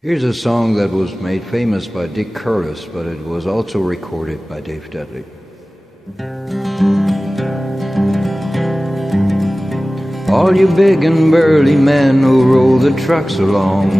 Here's a song that was made famous by Dick Curless, but it was also recorded by Dave Dudley. All you big and burly men who roll the trucks along,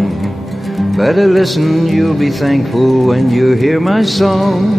better listen, you'll be thankful when you hear my song.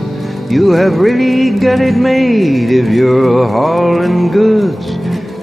You have really got it made if you're hauling goods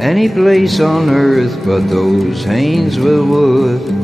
any place on earth but those Haynesville woods.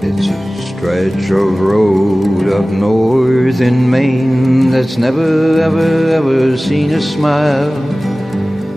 It's a stretch of road up north in Maine that's never, ever, ever seen a smile.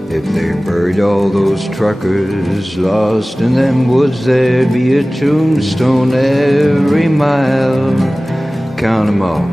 If they buried all those truckers lost in them woods, there'd be a tombstone every mile. Count 'em off.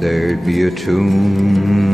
There'd be a tombstone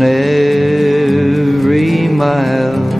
every mile.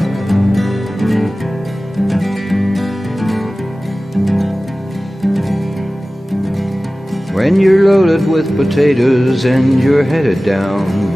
When you're loaded with potatoes and you're headed down,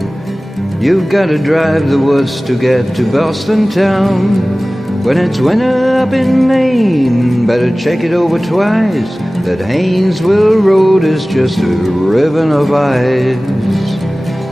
You've got to drive the woods to get to Boston town. When it's winter up in Maine, better check it over twice. That Haynesville Road is just a ribbon of ice.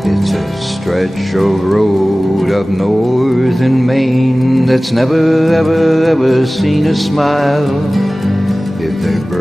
It's a stretch of road up north in Maine that's never, ever, ever seen a smile.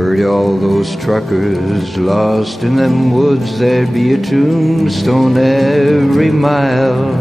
Buried all those truckers lost in them woods, there'd be a tombstone every mile.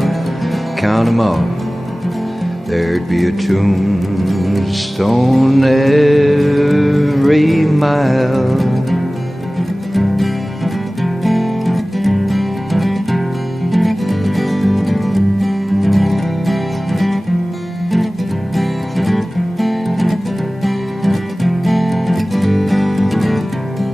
Count 'em all. There'd be a tombstone every mile.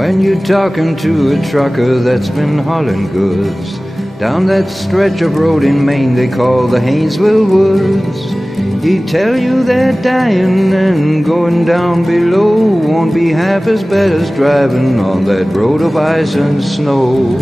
When you're talking to a trucker that's been hauling goods down that stretch of road in Maine they call the Haynesville Woods, he'd tell you that dying and going down below won't be half as bad as driving on that road of ice and snow.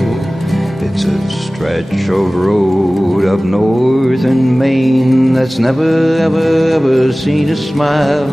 It's a stretch of road up north in Maine that's never, ever, ever seen a smile.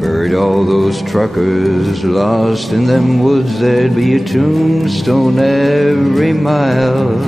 Buried all those truckers lost in them woods. There'd be a tombstone every mile.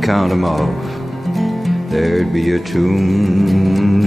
Count 'em off. There'd be a tombstone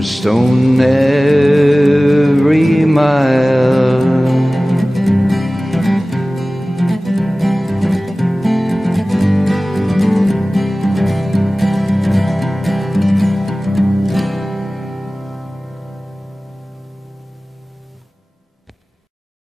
every mile.